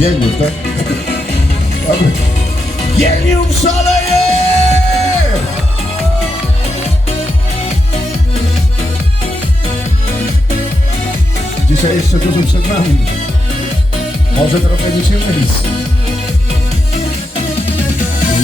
Geniusz, tak? Dobry. Geniusz szaleje! Dzisiaj jeszcze dużo przed nami. Może trochę mi się mylić.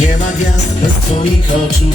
Nie ma gwiazd bez twoich oczu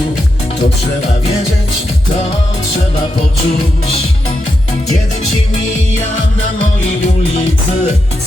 To trzeba wiedzieć, to trzeba poczuć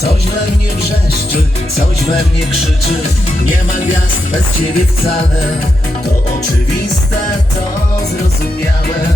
Coś we mnie wrzeszczy, coś we mnie krzyczy. Nie ma gwiazd bez ciebie wcale. To oczywiste, to zrozumiałe.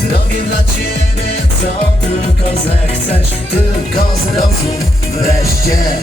Zrobię dla ciebie co tylko zechcesz. Tylko zrozum wreszcie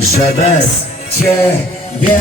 że bez ciebie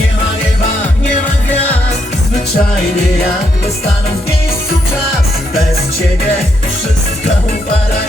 nie ma nieba, nie ma gwiazd. Zwyczajnie jakby stanął w miejscu czas. Bez ciebie wszystko upada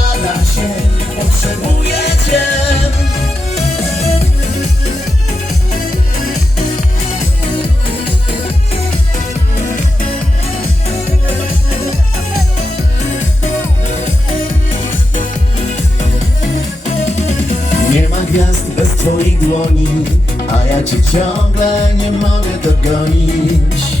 dłoni A ja cię ciągle nie mogę dogonić.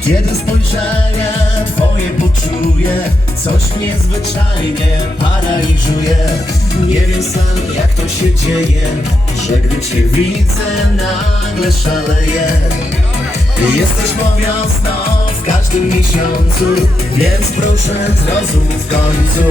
Kiedy spojrzenie twoje poczuję Coś mnie zwyczajnie paraliżuje. Nie wiem sam jak to się dzieje Że gdy cię widzę nagle szaleję. Jesteś moją wiosną w każdym miesiącu Więc proszę zrozum w końcu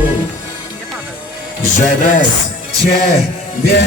że bez ciebie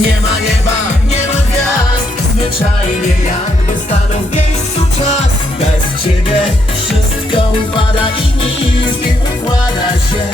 Nie ma nieba, nie ma gwiazd. Zwyczajnie jakby stanął w miejscu czas. Bez ciebie wszystko upada i nic nie układa się.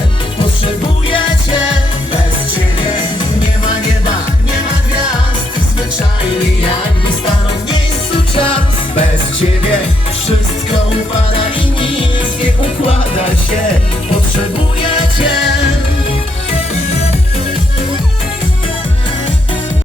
Potrzebuję cię. Bez ciebie nie ma nieba, nie ma gwiazd. Zwyczajnie jakby stanął w miejscu czas. Bez ciebie